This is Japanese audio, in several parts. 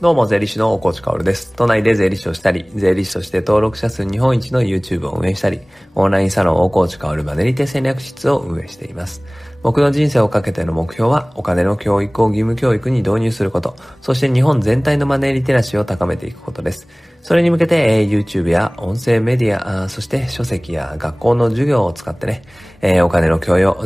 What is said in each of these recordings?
どうも、税理士の大河内薫です。都内で税理士をしたり、税理士として登録者数日本一の YouTube を運営したり、オンラインサロン大河内薫マネリテ戦略室を運営しています。僕の人生をかけての目標は、お金の教育を義務教育に導入すること、そして日本全体のマネーリテラシーを高めていくことです。それに向けて、え、YouTube や音声メディア、そして書籍や学校の授業を使ってね、え、お金の教養、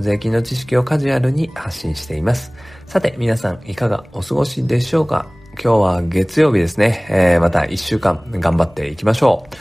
税金の知識をカジュアルに発信しています。さて、皆さんいかがお過ごしでしょうか？今日は月曜日ですね。えー、また一週間頑張っていきましょう。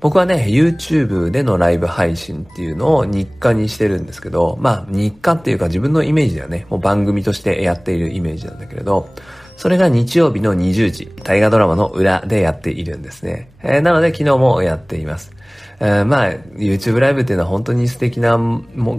僕はね、YouTube でのライブ配信っていうのを日課にしてるんですけど、まあ日課っていうか自分のイメージではね、もう番組としてやっているイメージなんだけれど、それが日曜日の20時、大河ドラマの裏でやっているんですね。えー、なので昨日もやっています。えー、まあ、YouTube ライブっていうのは本当に素敵な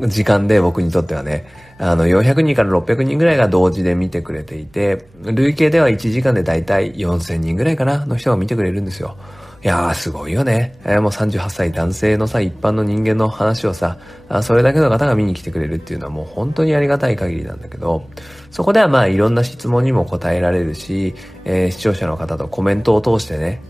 時間で僕にとってはね、あの、400人から600人ぐらいが同時で見てくれていて、累計では1時間でだいたい4000人ぐらいかなの人が見てくれるんですよ。いやー、すごいよね。えー、もう38歳男性のさ、一般の人間の話をさ、あそれだけの方が見に来てくれるっていうのはもう本当にありがたい限りなんだけど、そこではまあいろんな質問にも答えられるし、えー、視聴者の方とコメントを通してね、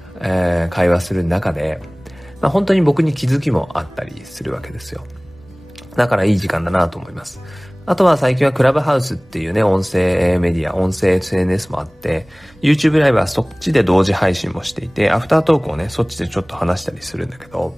えー、会話する中で、まあ、本当に僕に気づきもあったりするわけですよ。だからいい時間だなと思います。あとは最近はクラブハウスっていうね、音声メディア、音声 SNS もあって、YouTube ライブはそっちで同時配信もしていて、アフタートークをね、そっちでちょっと話したりするんだけど、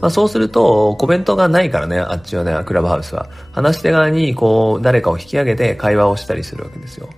まあそうすると、コメントがないからね、あっちはね、クラブハウスは。話し手側に、こう、誰かを引き上げて会話をしたりするわけですよ。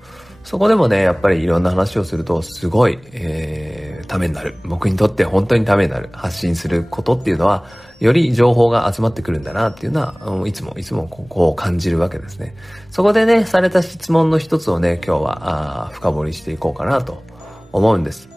そこでもね、やっぱりいろんな話をすると、すごい、えー、ためになる。僕にとって本当にためになる。発信することっていうのは、より情報が集まってくるんだなっていうのは、いつもいつもこう感じるわけですね。そこでね、された質問の一つをね、今日はあ深掘りしていこうかなと思うんです。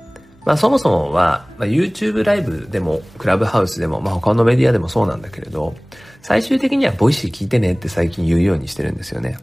まあそもそもは、まあ、YouTube ライブでも、クラブハウスでも、まあ他のメディアでもそうなんだけれど、最終的には Voicy 聞いてねって最近言うようにしてるんですよね。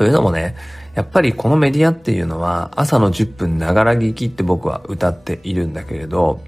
というのもね、やっぱりこのメディアっていうのは朝の10分ながら聞きって僕は謳っているんだけれど、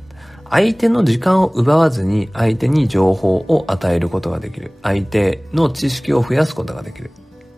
相手の時間を奪わずに相手に情報を与えることができる。相手の知識を増やすことができる。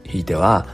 ひいては、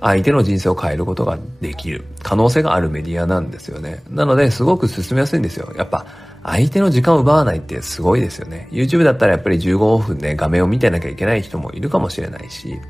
相手の人生を変えることができる。可能性があるメディアなんですよね。なので、すごく進めやすいんですよ。やっぱ、相手の時間を奪わないってすごいですよね。YouTube だったらやっぱり15分で画面を見てなきゃいけない人もいるかもしれないし、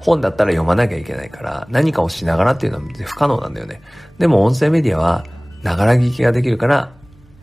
本だったら読まなきゃいけないから、何かをしながらっていうのは不可能なんだよね。でも音声メディアは、ながら聞きができるから、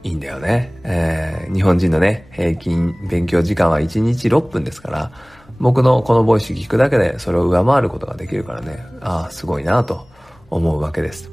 いいんだよね。えー、日本人のね、平均勉強時間は1日6分ですから、僕のこのボイス聞くだけでそれを上回ることができるからね、ああ、すごいなと思うわけです。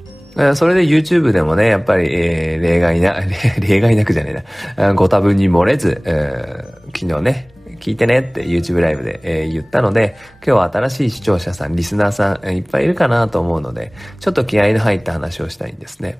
それで YouTube でもね、やっぱり、えー、例外な、例外なくじゃねえな、ご多分に漏れず、えー、昨日ね、聞いてねって YouTube ライブで、えー、言ったので、今日は新しい視聴者さん、リスナーさん、いっぱいいるかなと思うので、ちょっと気合の入った話をしたいんですね。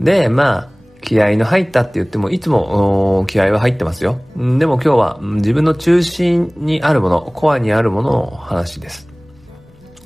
で、まあ、気合の入ったって言っても、いつも気合は入ってますよ。でも今日は自分の中心にあるもの、コアにあるものの話です。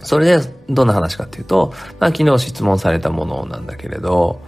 それで、どんな話かっていうと、まあ昨日質問されたものなんだけれど、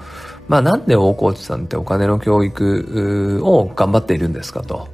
まあなんで大河内さんってお金の教育を頑張っているんですかと。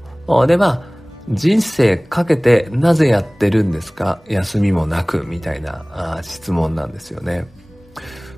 で、ま、人生かけてなぜやってるんですか？休みもなくみたいな質問なんですよね。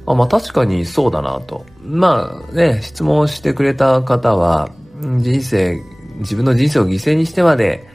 あまあ確かにそうだなと。まあね、質問してくれた方は、人生、自分の人生を犠牲にしてまで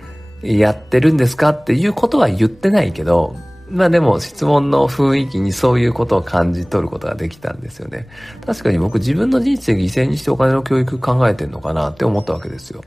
やってるんですか？っていうことは言ってないけど、まあでも質問の雰囲気にそういうことを感じ取ることができたんですよね。確かに僕自分の人生犠牲にしてお金の教育考えてんのかなって思ったわけですよ。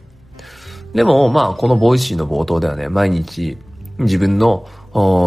でもまあこの Voicy の冒頭ではね、毎日自分の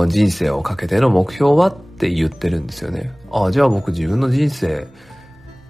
人生をかけての目標はって言ってるんですよね。ああ、じゃあ僕自分の人生、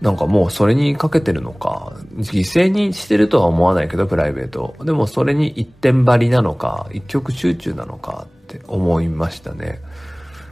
なんかもうそれにかけてるのか。犠牲にしてるとは思わないけど、プライベート。でもそれに一点張りなのか、一極集中なのかって思いましたね。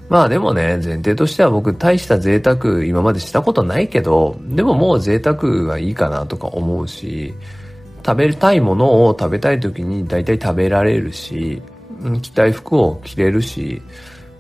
まあでもね、前提としては僕大した贅沢今までしたことないけど、でももう贅沢はいいかなとか思うし、食べたいものを食べたい時に大体食べられるし、着たい服を着れるし、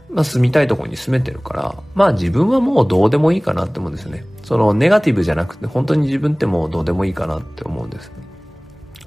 まあ住みたいとこに住めてるから、まあ自分はもうどうでもいいかなって思うんですね。そのネガティブじゃなくて本当に自分ってもうどうでもいいかなって思うんです。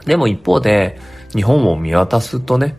でも一方で日本を見渡すとね、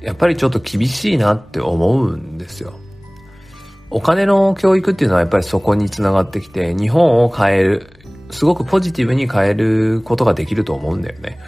やっぱりちょっと厳しいなって思うんですよ。お金の教育っていうのはやっぱりそこにつながってきて、日本を変える、すごくポジティブに変えることができると思うんだよね。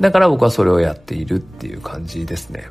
だから僕はそれをやっているっていう感じですね。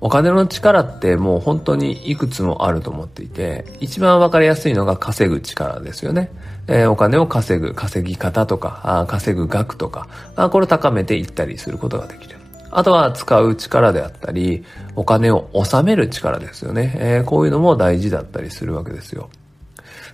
お金の力ってもう本当にいくつもあると思っていて、一番わかりやすいのが稼ぐ力ですよね。えー、お金を稼ぐ、稼ぎ方とか、あ稼ぐ額とかあ、これを高めていったりすることができる。あとは使う力であったり、お金を納める力ですよね。えー、こういうのも大事だったりするわけですよ。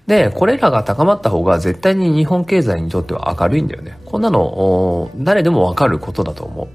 で、これらが高まった方が絶対に日本経済にとっては明るいんだよね。こんなの、誰でもわかることだと思う。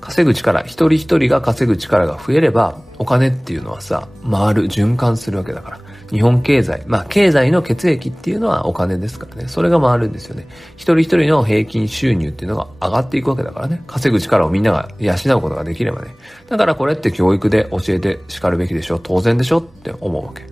稼ぐ力、一人一人が稼ぐ力が増えれば、お金っていうのはさ、回る、循環するわけだから。日本経済、まあ経済の血液っていうのはお金ですからね。それが回るんですよね。一人一人の平均収入っていうのが上がっていくわけだからね。稼ぐ力をみんなが養うことができればね。だからこれって教育で教えて叱るべきでしょ。当然でしょって思うわけ。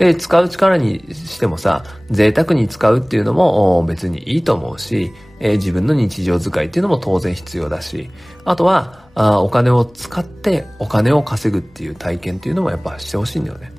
で、使う力にしてもさ、贅沢に使うっていうのも別にいいと思うし、えー、自分の日常使いっていうのも当然必要だし、あとはあお金を使ってお金を稼ぐっていう体験っていうのもやっぱしてほしいんだよね。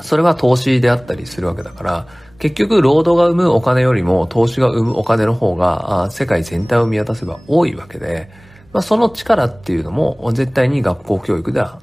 それは投資であったりするわけだから、結局労働が生むお金よりも投資が生むお金の方が世界全体を見渡せば多いわけで、まあ、その力っていうのも絶対に学校教育では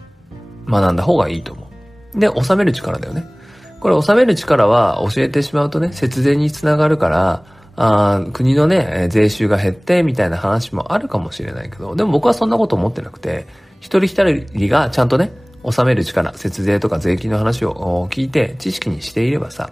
学んだ方がいいと思う。で、収める力だよね。これ収める力は教えてしまうとね、節税につながるから、あ国のね、税収が減ってみたいな話もあるかもしれないけど、でも僕はそんなこと思ってなくて、一人一人がちゃんとね、納める力、節税とか税金の話を聞いて知識にしていればさ、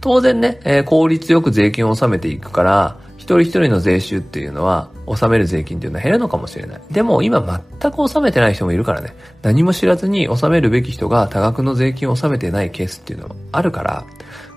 当然ね、効率よく税金を納めていくから、一人一人の税収っていうのは、納める税金っていうのは減るのかもしれない。でも今全く納めてない人もいるからね。何も知らずに納めるべき人が多額の税金を納めてないケースっていうのもあるから、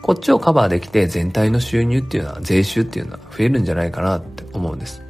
こっちをカバーできて全体の収入っていうのは、税収っていうのは増えるんじゃないかなって思うんです。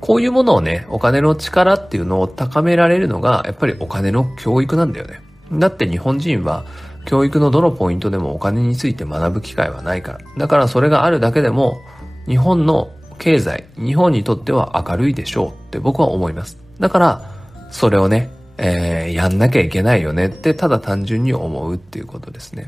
こういうものをね、お金の力っていうのを高められるのが、やっぱりお金の教育なんだよね。だって日本人は、教育のどのポイントでもお金について学ぶ機会はないから。だからそれがあるだけでも、日本の経済、日本にとっては明るいでしょうって僕は思います。だから、それをね、えー、やんなきゃいけないよねってただ単純に思うっていうことですね。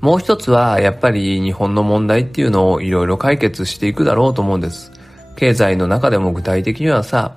もう一つは、やっぱり日本の問題っていうのをいろいろ解決していくだろうと思うんです。経済の中でも具体的にはさ、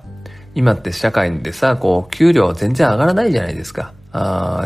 今って社会でさ、こう、給料全然上がらないじゃないですか。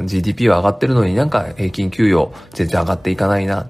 GDP は上がってるのになんか平均給与全然上がっていかないな。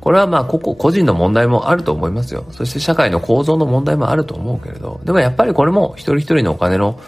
これはまあ個々個人の問題もあると思いますよ。そして社会の構造の問題もあると思うけれど、でもやっぱりこれも一人一人のお金の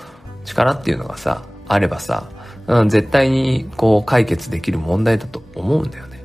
力っていうのがさ、あればさ、うん、絶対にこう解決できる問題だと思うんだよね。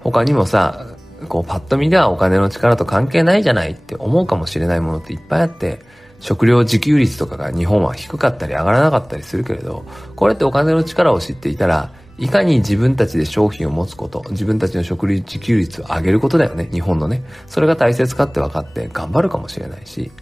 他にもさ、こうパッと見ではお金の力と関係ないじゃないって思うかもしれないものっていっぱいあって、食料自給率とかが日本は低かったり上がらなかったりするけれど、これってお金の力を知っていたら、いかに自分たちで商品を持つこと、自分たちの食料自給率を上げることだよね、日本のね。それが大切かって分かって頑張るかもしれないし、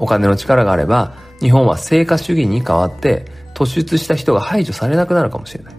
お金の力があれば、日本は成果主義に変わって、突出した人が排除されなくなるかもしれない。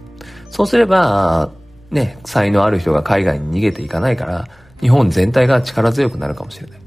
そうすれば、ね、才能ある人が海外に逃げていかないから、日本全体が力強くなるかもしれない。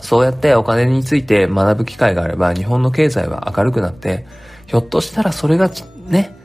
そうやってお金について学ぶ機会があれば、日本の経済は明るくなって、ひょっとしたらそれがね、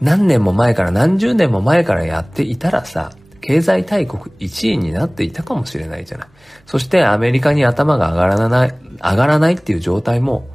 何年も前から何十年も前からやっていたらさ、経済大国1位になっていたかもしれないじゃない。そしてアメリカに頭が上がらない、上がらないっていう状態も、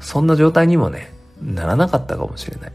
そんな状態にもね、ならなかったかもしれない。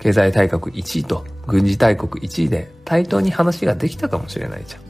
経済大国1位と軍事大国1位で対等に話ができたかもしれないじゃん。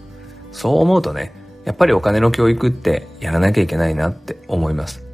そう思うとね、やっぱりお金の教育ってやらなきゃいけないなって思います。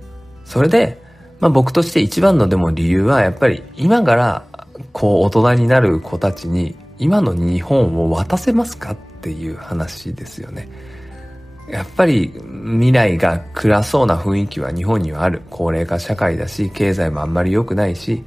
それで、まあ僕として一番のでも理由はやっぱり今からこう大人になる子たちに今の日本を渡せますかっていう話ですよね。やっぱり未来が暗そうな雰囲気は日本にはある。高齢化社会だし、経済もあんまり良くないし、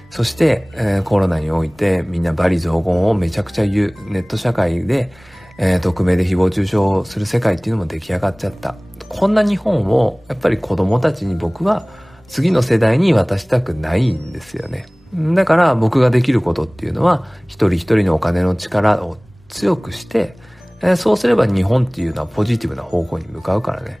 そして、えー、コロナにおいてみんな罵詈雑言をめちゃくちゃ言うネット社会で、えー、匿名で誹謗中傷する世界っていうのも出来上がっちゃった。こんな日本をやっぱり子供たちに僕は次の世代に渡したくないんですよね。だから僕ができることっていうのは、一人一人のお金の力を強くして、えー、そうすれば日本っていうのはポジティブな方向に向かうからね。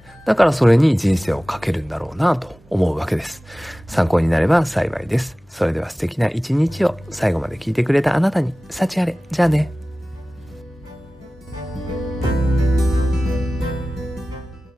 だからそれに人生をかけるんだろうなと思うわけです。参考になれば幸いです。それでは素敵な一日を最後まで聞いてくれたあなたに、幸あれ。じゃあね。